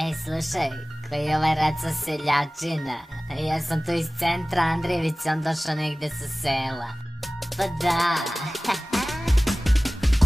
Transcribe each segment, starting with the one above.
Ej, slušaj, koji je ovaj raca seljačina? Ja sam tu iz centra, Andrejević on došao negde sa sela. Pa da,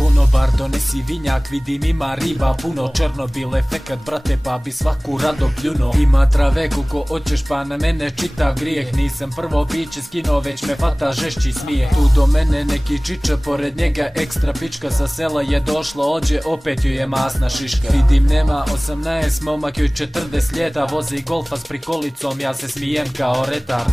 Konobar donesi vinjak, vidim ima riba puno Černobil efekat brate pa bi svaku rado pljuno. Ima trave koliko hoćeš pa na mene čitav grijeh. Nisam prvo piće skino već me fata žešći smije. Tu do mene neki čiče pored njega ekstra pička. Sa sela je došlo Ođe opet ju je masna šiška. Vidim nema 18 momak joj 40 ljeta. Vozi golfa s prikolicom ja se smijem kao retar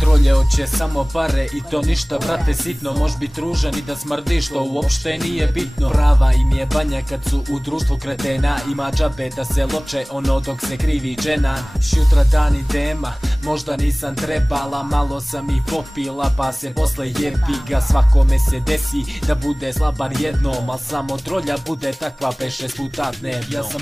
Trolje oće samo pare i to ništa brate sitno. Mož bit ružan i da smrdiš to uopšte nije bitno Prava im je banja kad su u društvu kretena. Ima džabe da se loče ono dok se krivi džena Šutra dan i tema, možda nisam trebala Malo sam i popila pa se posle jebi ga Svakome se desi da bude slabar jednom Al samo trolja bude takva pe šest puta dnevno. Ja sam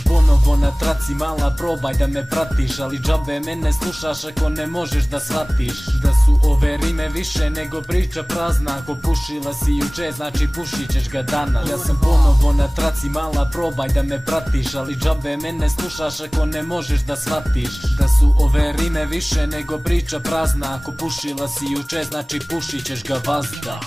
ponovo na traci mala probaj da me pratiš Ali džabe mene slušaš ako ne možeš da shvatiš Da su ove rime više nego priča prazna. Ako pušila si juče znači pušit ćeš ga danas. Ja sam ponovo na traci mala probaj da me pratiš Ali džabe mene slušaš ako ne možeš da shvatiš Da su ove rime više nego priča prazna. Ako pušila si juče znači pušit ćeš ga vazda.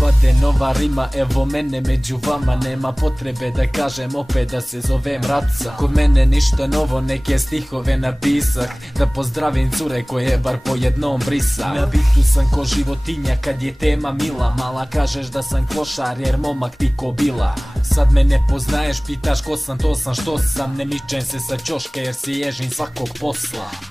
Pade nova rima evo mene među vama. Nema potrebe da kažem opet da se zovem Raca Kod mene ništa novo neke stihove napisah Da pozdravim cure koje bar po jednom brisa Na bitu sam ko životinja kad je tema mila. Mala kažeš da sam klošar jer momak ti ko bila Sad me ne poznaješ, pitaš ko sam, to sam što sam Ne mičem se sa ćoške jer se ježim svakog posla.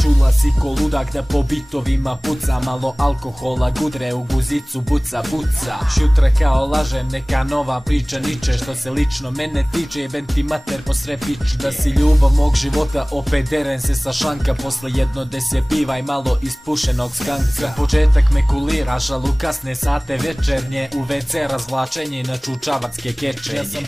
Čula si ko ludak da po bitovima puca Malo alkohola, gudre u guzicu, buca, buca Šutra kao lažem, neka nova priča niče Što se lično mene tiče, jebem ti mater po pič Da si ljubav mog života, opet deren se sa šanka Posle jedno deset piva i malo ispušenog skanka. Početak me kuliraš, al u kasne sate večernje U WC razvlačenje na čučavacke keče Ja sam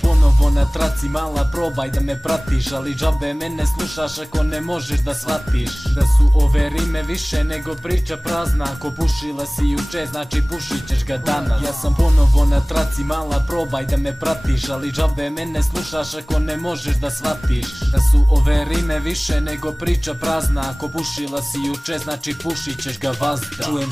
ponovo na traci mala probaj da me pratiš Ali džabe mene slušaš ako ne možeš da shvatiš Da su ove rime više nego priča prazna. Ako pušila si juče znači pušit ćeš ga danas. Ja sam ponovo na traci mala probaj da me pratiš Ali džabe mene slušaš ako ne možeš da shvatiš Da su ove rime više nego priča prazna. Ako pušila si juče znači pušit ćeš ga vazda. Čujem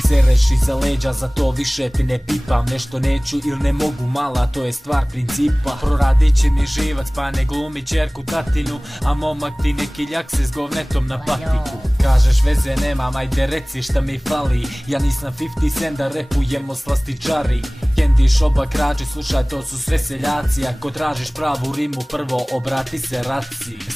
se reši za leđa za to više ti ne pipam. Nešto neću ili ne mogu mala to je stvar principa Proradit će mi živac pa ne glumi čerku tatinu A momak ti neki ljak se s govnetom na patiku. Kažeš veze nemam ajde reci šta mi fali. Ja nisam 50 cent da repujemo slastičari Candy šoba krađe slušaj to su sve seljaci. Ako tražiš pravu rimu prvo obrati se raci.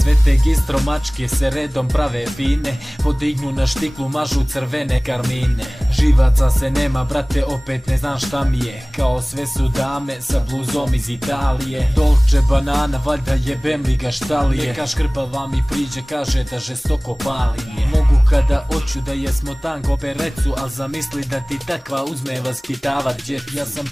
Sve te gistro mačke se redom prave fine. Podignu na štiklu mažu crvene karmine. Živaca se nema brate opet ne znam šta mi je. Kao sve su dame sa bluzom iz Italije. Dolce banana valjda jebem li ga šta li je? Neka škrpava mi priđe kaže da žestoko pali je. Mogu kada hoću da jesmo tanko perecu Al zamisli da ti takva uzme vaspitavat djet Ja sam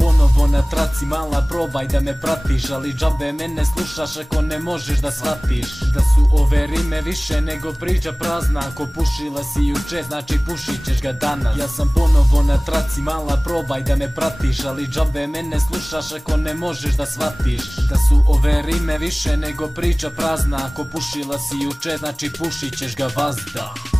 ponovo na traci mala probaj da me pratiš Ali džabe mene slušaš ako ne možeš da shvatiš Da su ove rime više nego priča prazna. Ako pušila si juče znači pušit ćeš ga danas. Ja sam ponovo na traci mala probaj da me pratiš Ali džabe mene slušaš ako ne možeš da shvatiš Da su ove rime više nego priča prazna. Ako pušila si juče znači pušit ćeš ga vazda